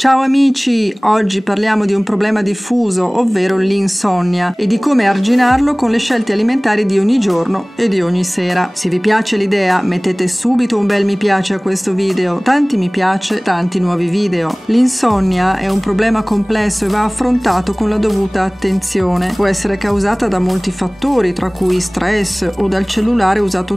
Ciao amici, oggi parliamo di un problema diffuso, ovvero l'insonnia, e di come arginarlo con le scelte alimentari di ogni giorno e di ogni sera. Se vi piace l'idea, mettete subito un bel mi piace a questo video, tanti mi piace, tanti nuovi video. L'insonnia è un problema complesso e va affrontato con la dovuta attenzione. Può essere causata da molti fattori, tra cui stress o dal cellulare usato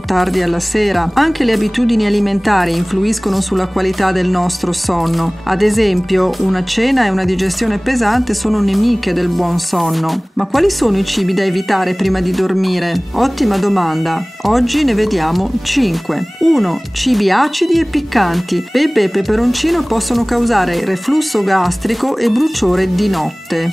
tardi alla sera. Anche le abitudini alimentari influiscono sulla qualità del nostro sonno. Ad esempio, esempio, una cena e una digestione pesante sono nemiche del buon sonno. Ma quali sono i cibi da evitare prima di dormire? Ottima domanda. Oggi ne vediamo 5. 1. Cibi acidi e piccanti. Pepe e peperoncino possono causare reflusso gastrico e bruciore di notte.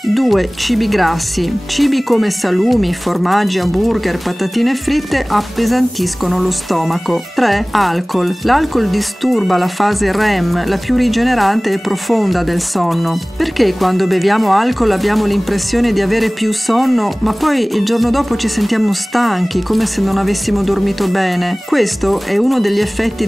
2. Cibi grassi. Cibi come salumi, formaggi, hamburger, patatine fritte appesantiscono lo stomaco. 3. Alcol. L'alcol disturba la fase REM, la più rigenerante e profonda profonda del sonno. Perché quando beviamo alcol abbiamo l'impressione di avere più sonno, ma poi il giorno dopo ci sentiamo stanchi, come se non avessimo dormito bene? Questo è uno degli effetti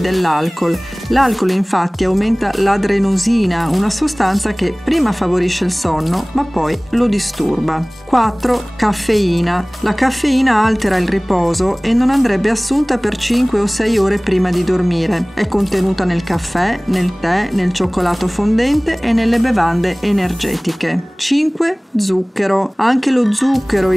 dell'alcol. L'alcol infatti aumenta l'adrenosina, una sostanza che prima favorisce il sonno, ma poi lo disturba. 4. Caffeina. La caffeina altera il riposo e non andrebbe assunta per 5 o 6 ore prima di dormire. È contenuta nel caffè, nel tè, nel cioccolato fondente e nelle bevande energetiche. 5. Zucchero. Anche lo zucchero e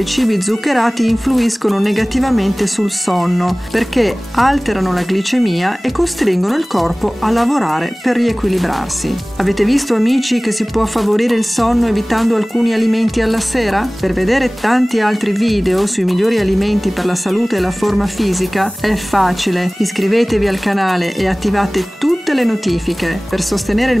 i cibi zuccherati influiscono negativamente sul sonno perché alterano la glicemia e costringono il corpo a lavorare per riequilibrarsi. Avete visto amici che si può favorire il sonno evitando alcuni alimenti alla sera? Per vedere tanti altri video sui migliori alimenti per la salute e la forma fisica è facile. Iscrivetevi al canale e attivate tutte le notifiche. Per sostenere il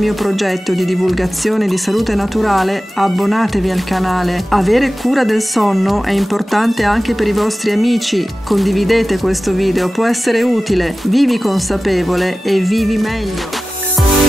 mio progetto di divulgazione di salute naturale, abbonatevi al canale. Avere cura del sonno è importante anche per i vostri amici. Condividete questo video, può essere utile. Vivi consapevole e vivi meglio.